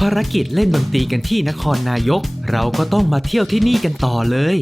ภารกิจเล่นดนตรีกันที่นครนายก เราก็ต้องมาเที่ยวที่นี่กันต่อเลย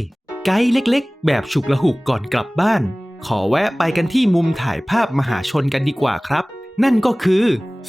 ไกด์เล็กๆ แบบฉุกละหุกก่อนกลับบ้าน ขอแวะไปกันที่มุมถ่ายภาพมหาชนกันดีกว่าครับ นั่นก็คือ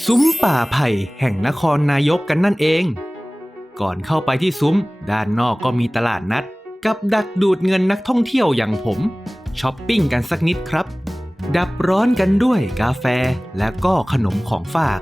ซุ้มป่าไผ่แห่งนครนายกกันนั่นเอง ก่อนเข้าไปที่ซุ้ม ด้านนอกก็มีตลาดนัด กับดักดูดเงินนักท่องเที่ยวอย่างผมช้อปปิ้งกันสักนิดครับ ดับร้อนกันด้วยกาแฟและก็ขนมของฝาก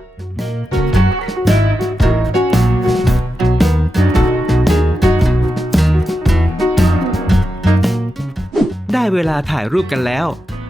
ได้เวลาถ่ายรูปกันแล้ว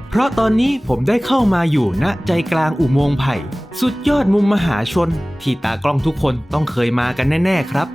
เพราะตอนนี้ผมได้เข้ามาอยู่ณใจกลางอุโมงค์ไผ่ สุดยอดมุมมหาชน ที่ตากล้องทุกคนต้องเคยมากันแน่ ๆ ครับ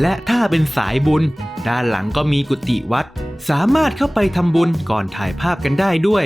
และถ้าเป็นสายบุญ ด้านหลังก็มีกุฏิวัด สามารถเข้าไปทำบุญก่อนถ่ายภาพกันได้ด้วย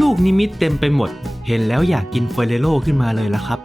ลูกนิมิตเต็มไปหมด เห็นแล้วอยากกินเฟรเรโลขึ้นมาเลยละครับ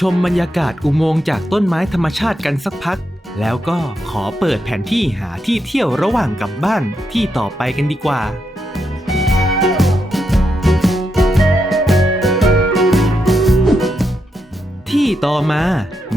ชมบรรยากาศอุโมงค์จากต้นไม้ธรรมชาติกันสักพัก แล้วก็ขอเปิดแผนที่หาที่เที่ยวระหว่างกลับบ้านที่ต่อไปกันดีกว่า ที่ต่อมา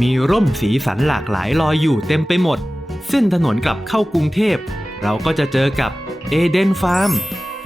มีร่มสีสันหลากหลายลอยอยู่เต็มไปหมด เส้นถนนกลับเข้ากรุงเทพ เราก็จะเจอกับเอเดนฟาร์ม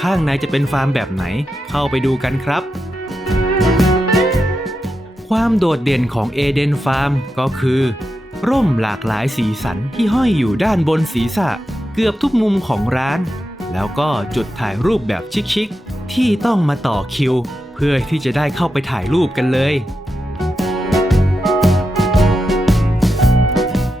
ข้างในจะเป็นฟาร์มแบบไหน เข้าไปดูกันครับ ความโดดเด่นของเอเดนฟาร์มก็คือ ร่มหลากหลายสีสันที่ห้อยอยู่ด้านบนศีรษะ เกือบทุกมุมของร้าน แล้วก็จุดถ่ายรูปแบบชิคๆที่ต้องมาต่อคิว เพื่อที่จะได้เข้าไปถ่ายรูปกันเลย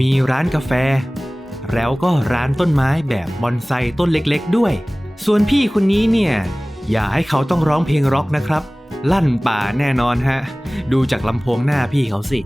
มีร้านกาแฟ แล้วก็ร้านต้นไม้แบบบอนไซต้นเล็กๆด้วย ส่วนพี่คนนี้เนี่ย อย่าให้เขาต้องร้องเพลงร็อกนะครับ ลั่นป่าแน่นอนฮะ ดูจากลำโพงหน้าพี่เขาสิ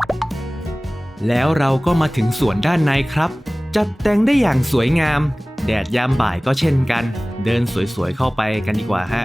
แล้วเราก็มาถึงสวนด้านในครับ จัดแต่งได้อย่างสวยงาม แดดยามบ่ายก็เช่นกัน เดินสวยๆเข้าไปกันดีกว่าฮะ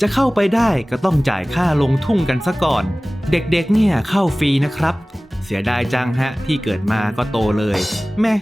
จะเข้าไปได้ก็ต้องจ่ายค่าลงทุ่งกันซะก่อน เด็กๆเนี่ยเข้าฟรีนะครับ เสียดายจังฮะที่เกิดมาก็โตเลยแม่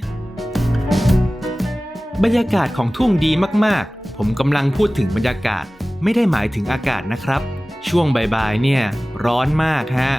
บรรยากาศของทุ่งดีมากๆ ผมกำลังพูดถึงบรรยากาศไม่ได้หมายถึงอากาศนะครับ ช่วงบ่ายๆเนี่ยร้อนมากฮะ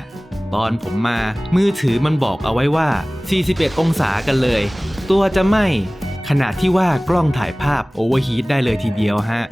ตอนผมมามือถือมันบอกเอาไว้ว่า 41 องศากันเลย ตัวจะไหมขนาดที่ว่ากล้องถ่ายภาพโอเวอร์ฮีทได้เลยทีเดียวฮะ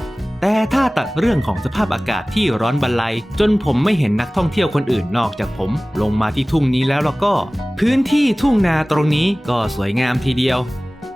แต่ถ้าตัดเรื่องของสภาพอากาศที่ร้อนบันไลจนผมไม่เห็นนักท่องเที่ยวคนอื่นนอกจากผม ลงมาที่ทุ่งนี้แล้วแล้วก็ พื้นที่ทุ่งนาตรงนี้ก็สวยงามทีเดียว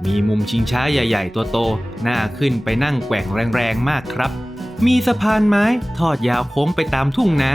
มีมุมชิงช้าใหญ่ ๆ ตัวโต น่าขึ้นไปนั่งแกว่งแรงๆมากครับ มีสะพานไม้ทอดยาวโค้งไปตามทุ่งนา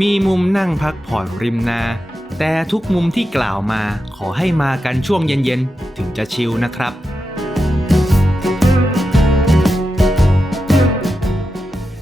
มีมุมนั่งพักผ่อนริมนา แต่ทุกมุมที่กล่าวมาขอให้มากันช่วงเย็นๆ ถึงจะชิลนะครับ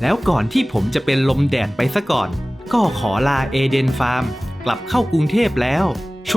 แล้วก่อนที่ผมจะเป็นลมแดดไปซะก่อน ก็ขอลาเอเดนฟาร์ม กลับเข้ากรุงเทพแล้ว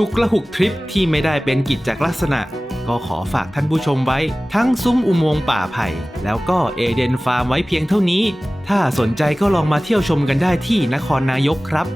ชุกละหุกทริปที่ไม่ได้เป็นกิจจากลักษณะ ก็ขอฝากท่านผู้ชมไว้ ทั้งซุ้มอุโมงค์ป่าไผ่ แล้วก็เอเดนฟาร์มไว้เพียงเท่านี้ ถ้าสนใจก็ลองมาเที่ยวชมกันได้ที่นครนายกครับ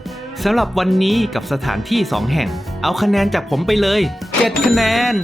สำหรับวันนี้กับสถานที่ 2 แห่ง เอาคะแนนจากผมไปเลย 7 คะแนน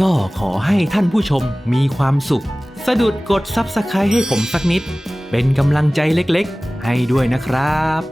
ก็ขอให้ท่านผู้ชมมีความสุข สะดุดกด Subscribe ให้ผมสักนิด เป็นกำลังใจเล็กๆ ให้ด้วยนะครับ